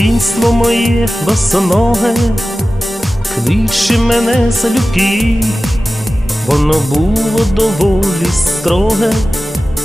дитинство моє босоноге, кличе мене залюбки, воно було доволі строге,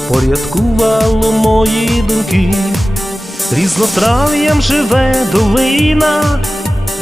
порядкувало мої думки, різнотрав'ям живе долина,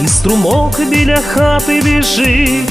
і струмок біля хати біжить,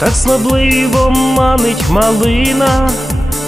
так смабливо манить малина,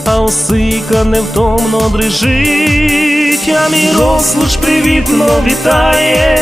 а осика невтомно дрижить, а мій розлуч привітно вітає,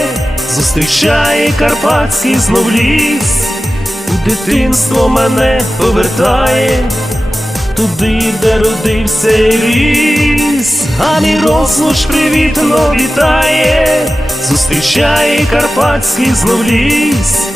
зустрічає карпатський знов ліс, у дитинство мене повертає, туди, де родився і ріс, а мій розлуч привітно вітає, зустрічає карпатський знов ліс,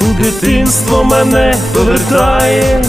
у дитинство мене повертає,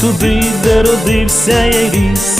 туди, де родився і ріс.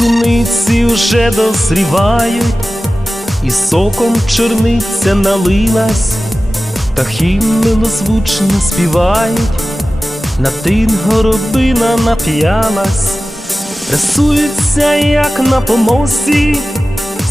Суниці уже дозрівають, і соком черниця налилась, птахи милозвучно співають, на тин горобина нап'ялась, рисуються, як на помості,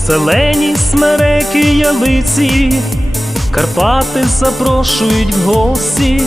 зелені смереки ялиці, Карпати запрошують в гості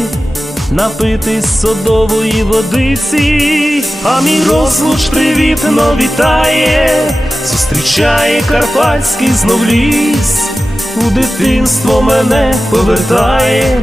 напитись содової водиці, а мій розлуч привітно вітає, зустрічає карпатський знов ліс, у дитинство мене повертає,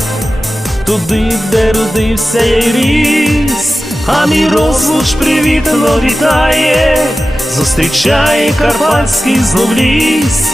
туди, де родився я й ріс, а мій розлуч привітно вітає, зустрічає карпатський знов ліс,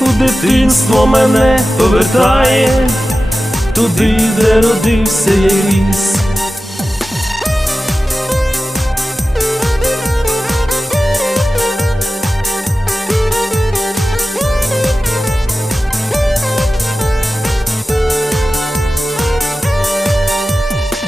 у дитинство мене повертає туди, де родився я й ріс.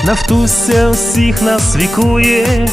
Нафтуся всіх нас вікує,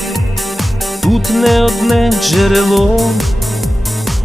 тут не одне джерело,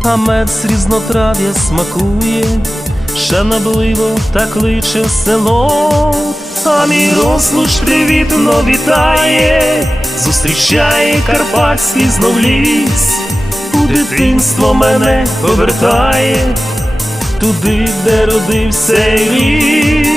а мед з різнотрав'я смакує. Шанобливо та кличе село, а мій розлуч привітно вітає, зустрічає карпатський знов ліс, у дитинство мене повертає, туди, де родився і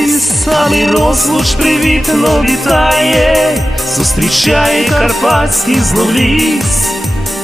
а розлуч привітно вітає, зустрічає карпатський знов ліс,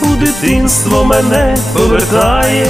у дитинство мене повертає.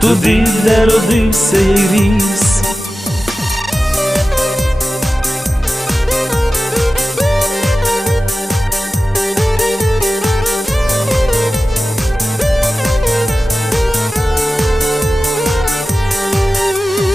Туди, де родився я ріс.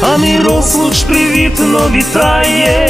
А мій розлуч привітно вітає,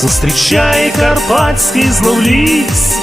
зустрічає карпатський знов ліс,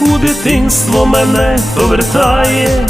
у дитинство мене повертає.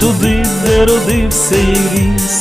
Туди, де родився і ріс,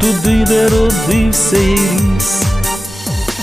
туди, де родився і ріс,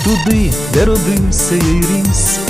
туди, де родився і ріс.